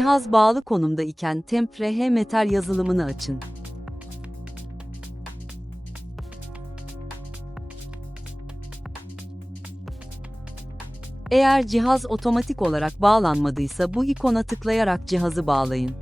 Cihaz bağlı konumda iken Temp-RH metal yazılımını açın. Eğer cihaz otomatik olarak bağlanmadıysa bu ikona tıklayarak cihazı bağlayın.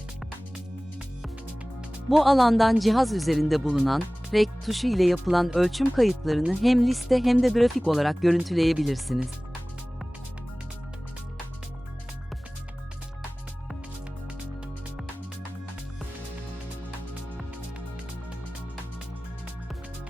Bu alandan cihaz üzerinde bulunan REC tuşu ile yapılan ölçüm kayıtlarını hem liste hem de grafik olarak görüntüleyebilirsiniz.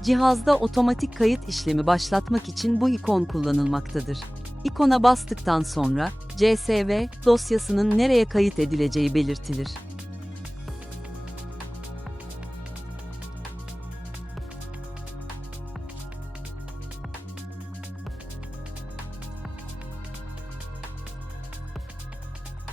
Cihazda otomatik kayıt işlemi başlatmak için bu ikon kullanılmaktadır. İkona bastıktan sonra CSV dosyasının nereye kayıt edileceği belirtilir.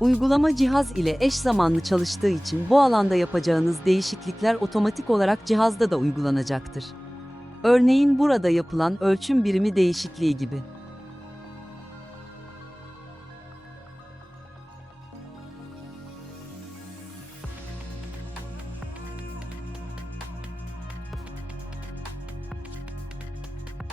Uygulama cihaz ile eş zamanlı çalıştığı için bu alanda yapacağınız değişiklikler otomatik olarak cihazda da uygulanacaktır. Örneğin burada yapılan ölçüm birimi değişikliği gibi.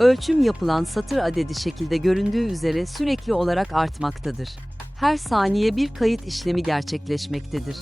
Ölçüm yapılan satır adedi şekilde göründüğü üzere sürekli olarak artmaktadır. Her saniye bir kayıt işlemi gerçekleşmektedir.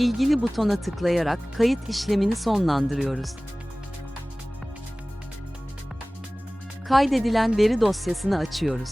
İlgili butona tıklayarak kayıt işlemini sonlandırıyoruz. Kaydedilen veri dosyasını açıyoruz.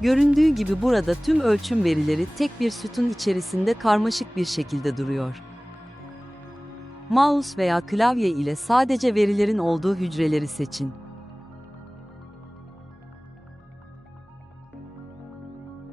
Göründüğü gibi burada tüm ölçüm verileri tek bir sütun içerisinde karmaşık bir şekilde duruyor. Mouse veya klavye ile sadece verilerin olduğu hücreleri seçin.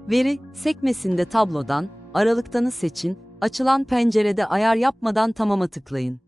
Veri sekmesinde tablodan aralıktanı seçin, açılan pencerede ayar yapmadan tamama tıklayın.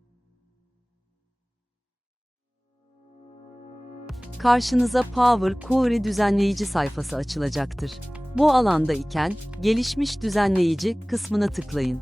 Karşınıza Power Query düzenleyici sayfası açılacaktır. Bu alanda iken, gelişmiş düzenleyici kısmına tıklayın.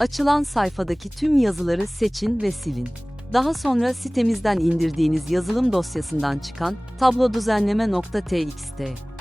Açılan sayfadaki tüm yazıları seçin ve silin. Daha sonra sitemizden indirdiğiniz yazılım dosyasından çıkan tablo düzenleme.txt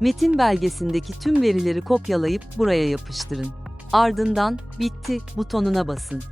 Metin belgesindeki tüm verileri kopyalayıp buraya yapıştırın. Ardından bitti butonuna basın.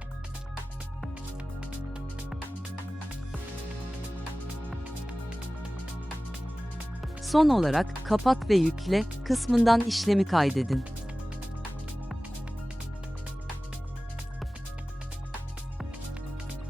Son olarak kapat ve yükle kısmından işlemi kaydedin.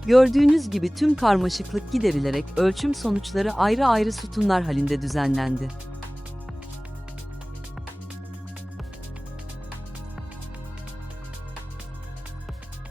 Gördüğünüz gibi tüm karmaşıklık giderilerek ölçüm sonuçları ayrı ayrı sütunlar halinde düzenlendi.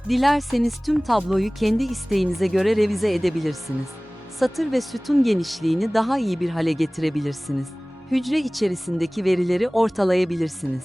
Dilerseniz tüm tabloyu kendi isteğinize göre revize edebilirsiniz. Satır ve sütun genişliğini daha iyi bir hale getirebilirsiniz. Hücre içerisindeki verileri ortalayabilirsiniz.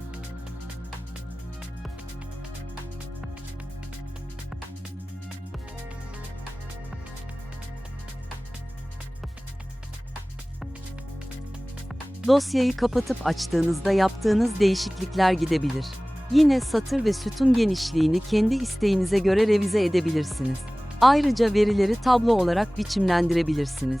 Dosyayı kapatıp açtığınızda yaptığınız değişiklikler gidebilir. Yine satır ve sütun genişliğini kendi isteğinize göre revize edebilirsiniz. Ayrıca verileri tablo olarak biçimlendirebilirsiniz.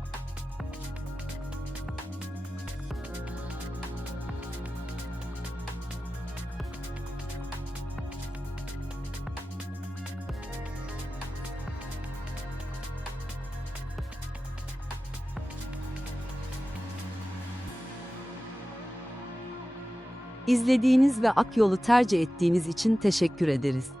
İzlediğiniz ve Akyol'u tercih ettiğiniz için teşekkür ederiz.